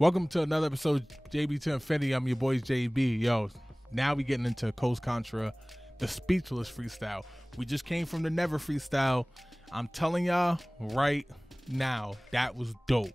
Welcome to another episode of JB to Infinity. I'm your boys JB. Yo, now we getting into Coast Contra, the speechless freestyle. We just came from the Never freestyle. I'm telling y'all right now, that was dope.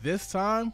This time,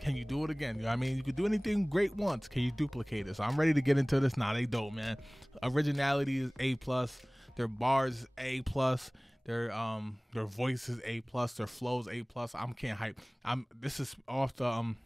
can you do it again? I mean, you could do anything great once. Can you duplicate it? So I'm ready to get into this. Nah, they dope, man. Originality is A plus. Their bars A plus. Their um their voice is A plus. Their flows A plus. I'm can't hype. I'm this is off the um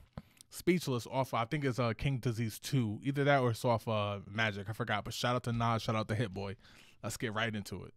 speechless off. I think it's uh King Disease two. Either that or it's off uh Magic. I forgot. But shout out to Nas. Shout out to Hit Boy. Let's get right into it.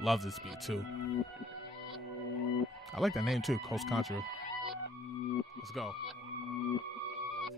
Love this beat too. I like that name too, Coast Contra. Let's go.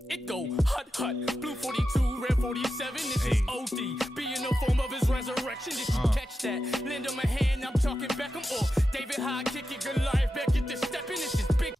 It go hut hut, blue 42, red 47. This Hey. is OD. Be in the form of his resurrection. Did you Uh. catch that? Lend him a hand, I'm talking Beckham or David High, kick it, Goliath, back get this step in. This is big.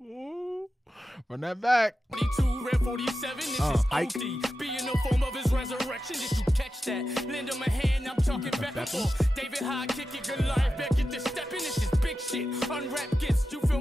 Run that back. 42, red 47. This Uh, is Ike. OD. Be in the form of his resurrection. Did you catch that? Lend him a hand, I'm talking Beckham or David High, kick it, Goliath, back get this step in. This is big shit. You feel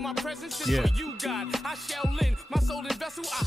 my presence? It's Yeah. for you, God. I shall lend my soul and vessel. I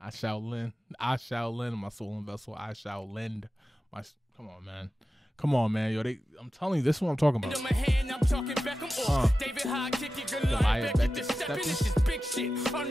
I shall lend. I shall lend my soul and vessel. I shall lend my. Come on, man. Come on, man. Yo, they. I'm telling you, this is what I'm talking about. hand, I'm talking Beckham Uh. David High, kick it, Goliath, back back get this get step in. This is big shit. You feel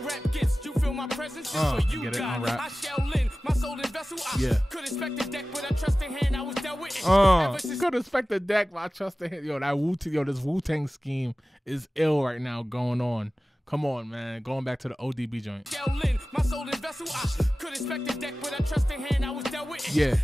my presence? It's Uh, for you, God. unwrap. I shall lend my soul and vessel. I Yeah. could expect the deck, but I trust the hand I was dealt with. Uh, could expect the deck, but I trust the hand. Yo, that Wu Yo, this Wu Tang scheme is ill right now going on. Come on, man. Going back to the ODB joint. shall lend my soul and vessel. I could expect the deck, but I trust the hand I was dealt with. And Yeah.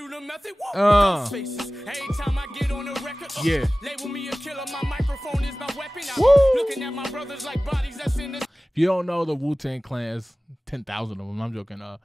Knew that I knew the method. Woo. Uh. Every time I get on the record, uh, Yeah. label me a killer. My microphone is my weapon. I'm looking at my brothers like bodies that's in this. If you don't know, the Wu Tang Clan is ten thousand of them. I'm joking. Uh,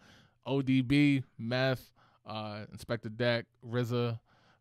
ODB, Meth, uh, Inspectah Deck, RZA,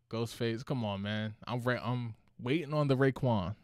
Ghostface. Come on, man. I'm re- I'm waiting on the Raekwon.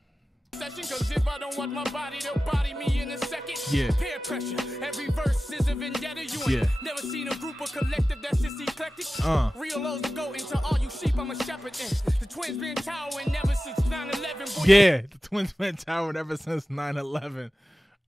session if I don't want my body, they'll body me in a second Yeah. Peer pressure, every verse is a vendetta You ain't Yeah. never seen a group or collective that's this eclectic Uh. Real O's to go into all you sheep, I'm a shepherd and The twins been towering ever since 9-11 Boy, Yeah, the Twins been towering ever since 9/11.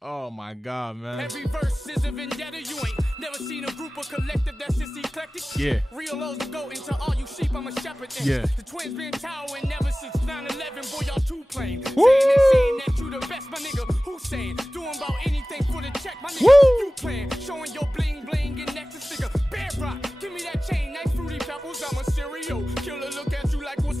Oh my God, man. Every verse is a vendetta You ain't never seen a group or collective that's this eclectic Yeah. Real O's to go into all you sheep, I'm a shepherd and Yeah. The twins been towering ever since 9-11 Boy, y'all too plain Woo! Saying that you the best, my nigga. Who saying? Doing about anything for the check, my nigga. Woo! You playing, showing your bling bling and nexus nigga Bear rock, give me that chain, nice fruity pebbles. I'm a cereal killer, look at you like what's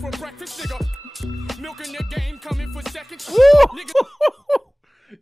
for breakfast, nigga. Milking the game, coming for seconds.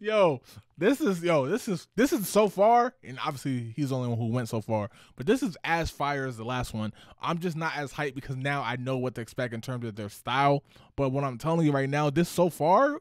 Yo, this is yo, this is this is so far, and obviously he's the only one who went so far. But this is as fire as the last one. I'm just not as hyped because now I know what to expect in terms of their style. But what I'm telling you right now, this so far,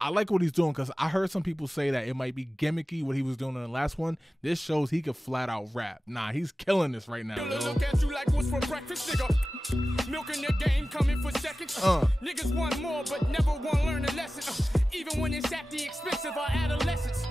I like what he's doing because I heard some people say that it might be gimmicky what he was doing in the last one. This shows he could flat out rap. Nah, he's killing this right now. Killer, Yo. look at you like what's for breakfast, nigga. Milking the game, coming for seconds. Uh. Niggas want more, but never want to learn a lesson. Even when it's at the expense of our adolescence.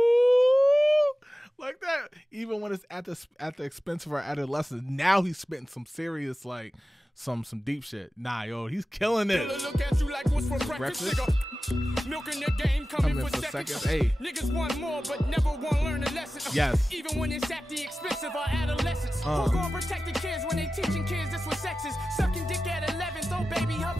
Ooh, like that. Even when it's at the at the expense of our adolescence. now he's spitting some serious like some some deep shit. Nah, yo, he's killing it. look at you like what's for breakfast, Breakfast? Milking the game, coming, Coming for, for seconds. seconds, hey. Niggas want more, but never want learn a lesson. Yes. Even when it's at the expense of our adolescence. Uh. Who's gonna protect the kids when they teaching kids this was sex is? Sucking dick at 11, throw baby her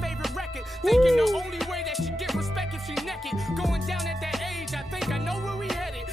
favorite record. Thinking the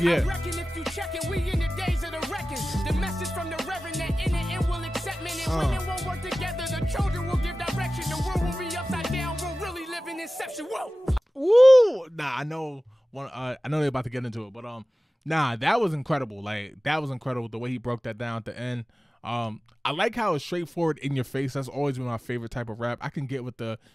headed. I Yeah. reckon if you check it, we in the days of the reckon. The message from the reverend that in it, it will accept men and Uh. women won't work together. The children will give direction. The world will be upside down. We'll really live in inception. Whoa. Woo! Nah, I know one. Uh, I know they're about to get into it, but um, nah, that was incredible. Like that was incredible the way he broke that down at the end. Um, I like how it's straightforward in your face. That's always been my favorite type of rap. I can get with the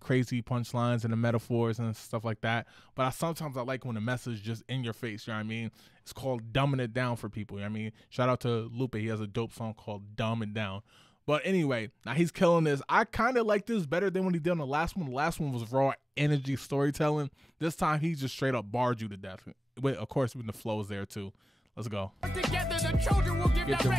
crazy punchlines and the metaphors and stuff like that, but I sometimes I like when the message is just in your face. You know what I mean? It's called dumbing it down for people. You know what I mean? Shout out to Lupe. He has a dope song called "Dumb It Down." But anyway, now he's killing this. I kind of like this better than when he did on the last one. The last one was raw energy storytelling. This time he just straight up barred you to death. But of course, when the flow is there too. Let's go. Together, the children will give Get direction.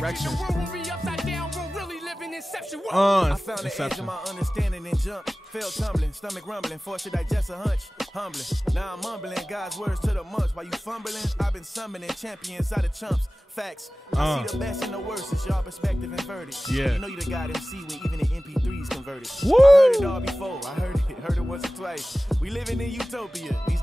direction. The world will be upside down. We'll really live in inception. Uh, I found the edge Inception. of my understanding and jumped. Fell tumbling, stomach rumbling, forced to digest a hunch. Humbling. Now I'm mumbling God's words to the months. While you fumbling, I've been summoning champions out of chumps. Facts. I Uh. see the best and the worst. It's your perspective inverted. Yeah. You know you the God MC when even the MP3's converted. Woo! I heard it all before. I heard it. Heard it once or twice. We living in utopia. These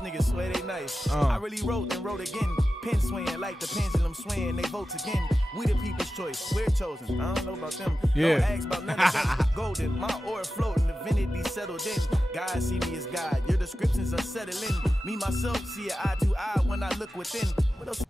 niggas swear they nice. Uh. I really wrote and wrote again. Pen swaying like the pendulum swaying. They vote again. We the people's choice. We're chosen. I don't know about them. Yeah. Don't ask about none of them. Golden. My aura floating. Divinity settled in. God see me as God. Your descriptions are settling. Me myself see it eye to eye when I look within. What else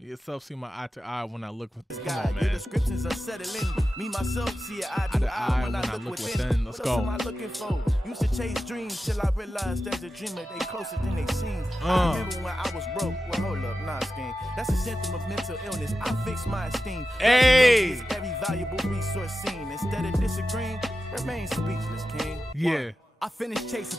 Yourself see my eye to eye when I look. is Come on, Your man. descriptions are settling. Me myself see eye to eye, when, I look, within. Let's what go. am I looking for? Used to chase dreams till I realized as a dreamer they closer than they seem. Uh. I remember when I was broke. Well, hold up, nah, scheme. That's a symptom of mental illness. I fixed my esteem. Hey! Every valuable resource seen. Instead of disagreeing, remain speechless, king. Yeah. I finished chasing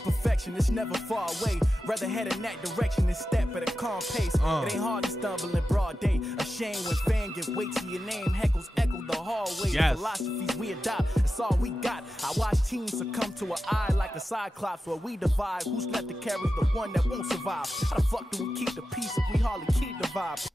perfection, it's never far away. Rather head in that direction and step at a calm pace. Uh. It ain't hard to stumble in broad day. A shame when fan give weight to your name. Heckles echo the hallway. Yes. Philosophies we adopt, that's all we got. I watch teams succumb to an eye like a cyclops where we divide. Who's left to carry the one that won't survive? How the fuck do we keep the peace if we hardly keep the vibe?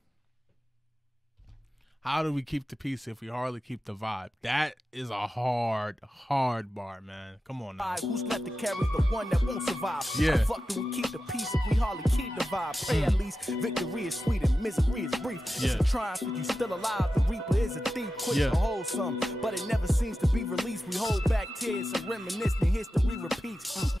How do we keep the peace if we hardly keep the vibe? That is a hard, hard bar, man. Come on now. Who's left to carry the one that won't survive? Yeah. How fuck do we keep the peace if we hardly keep the vibe? Pray at least victory is sweet and misery is brief. It's Yeah. a triumph if you still alive. The reaper is a thief, quick Yeah. to hold some, but it never seems to be released. We hold back tears and reminisce, and history repeats. Mm.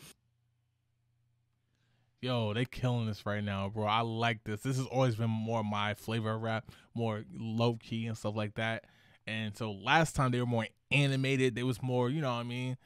Yo, they killing this right now, bro. I like this. This has always been more my flavor of rap, more low key and stuff like that. And so last time they were more animated. They was more, you know what I mean,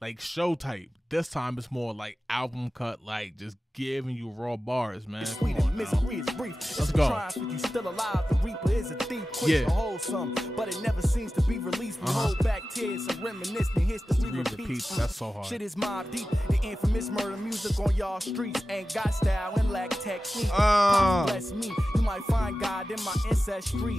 like show type. This time it's more like album cut, like just giving you raw bars, man. It's Come sweet on and now. misery is brief. Let's go. you still alive. The reaper is a thief, Yeah. to hold some, but it never seems to be released. We Uh-huh. hold back tears and reminisce, and history repeats. That's so hard. Shit is Mobb Deep. The infamous murder music on y'all streets ain't got style and lack technique. Pops bless me. You might find God in my ancestry.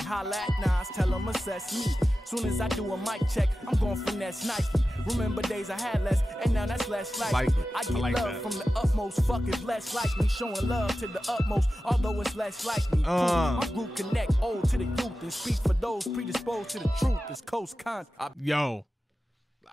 Holla at Nas, tell him assess me. Soon as I do a mic check, I'm going finesse Nike. Remember days I had less, and now that's less. Like it. I I like love that. from the utmost. Fuck is less likely. Showing love to the utmost, although it's less likely. Uh. My group connect old to the youth and speak for those predisposed to the truth. It's Coast Con. I Yo,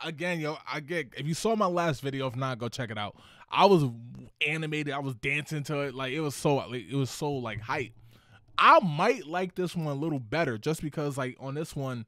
again, yo, I get. If you saw my last video, if not, go check it out. I was animated. I was dancing to it. Like it was so. Like, it was so like hype. I might like this one a little better just because like on this one,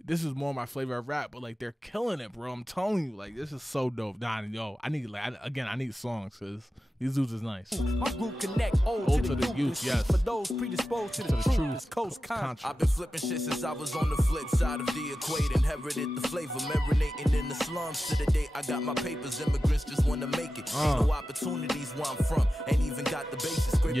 this is more my flavor of rap. But like they're killing it, bro. I'm telling you, like this is so dope. Nah, yo, I need like I- again, I need songs because these dudes is nice. My group connect old, Old to, the youth, and yes. for those predisposed to the, To the truth. truth. It's Coast Con. I've been flipping shit since I was on the flip side of the equator. Inherited the flavor, marinating in the slums to the day I got my papers. Immigrants just wanna make it. Uh. Ain't no opportunities where I'm from. Ain't even got the basis. Scraping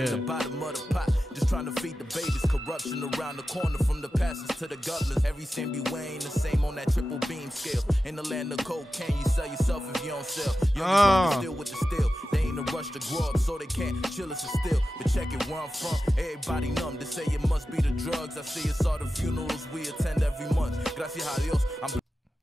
Yeah. the bottom of the pot. Just trying to feed the babies. Corruption around the corner from the pastors to the governors. Every cent be weighing the same on that triple beam scale. In the land of cocaine, you sell yourself if you don't sell. Youngest Uh. uh. still with the steel. They ain't a rush to grow up, so they can't chill us still. But check it where I'm from. Everybody numb. They say it must be the drugs. I see it's all the funerals we attend every month. Gracias a Dios, I'm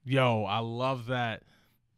Yo, I love that.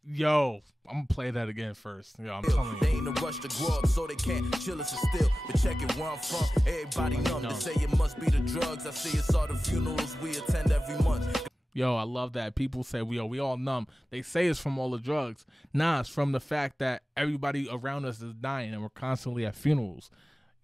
Yo, I'm gonna play that again first. Yo, I'm telling They you. ain't a rush to grow up, so they can't chill us still. But check it where I'm from. Everybody numb. numb. They say it must be the drugs. I see it's all the funerals we attend every month. Yo, I love that. People say we are we all numb. They say it's from all the drugs. Nah, it's from the fact that everybody around us is dying and we're constantly at funerals.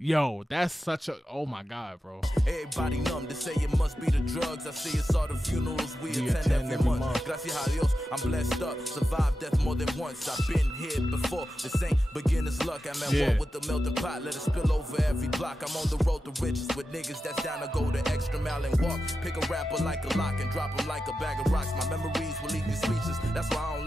Yo, that's such a oh my god, bro. Everybody numb. They say it must be the drugs. I see it's all the funerals we, We attend, attend every, every month. month. Gracias a Dios, I'm blessed up. Survived death more than once. I've been here before. This ain't beginner's luck. I'm at Yeah. war with the melting pot. Let it spill over every block. I'm on the road to riches with niggas that's down to go the extra mile and walk. Pick a rapper like a lock and drop him like a bag of rocks. My memories will leave you speechless. That's why I don't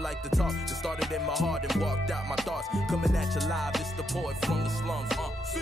like to talk. It started in my heart and walked out my thoughts. Coming at you live, it's the poet from the slums. Uh, see?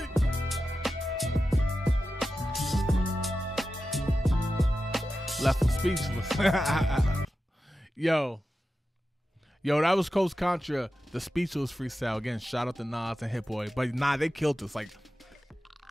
Left him speechless. Yo. Yo, that was Coast Contra, the speechless freestyle. Again, shout out to Nas and Hit Boy. But nah, they killed us. Like,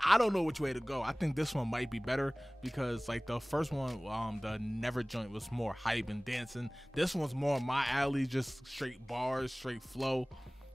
I don't know which way to go. I think this one might be better because like the first one, um, the Never joint was more hype and dancing. This one's more my alley, just straight bars, straight flow.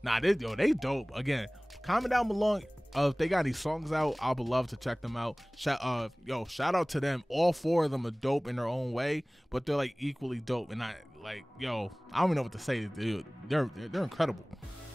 Nah, they yo, they dope. Again, comment down below uh, if they got any songs out. I would love to check them out. Shout, uh, yo, shout out to them. All four of them are dope in their own way, but they're like equally dope. And I like, yo, I don't even know what to say. Dude, they're they're, they're incredible.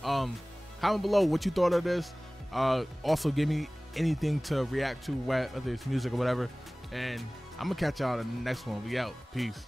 Um, comment below what you thought of this. Uh, also give me anything to react to, whether it's music or whatever. And I'm gonna catch y'all in the next one. We out. Peace.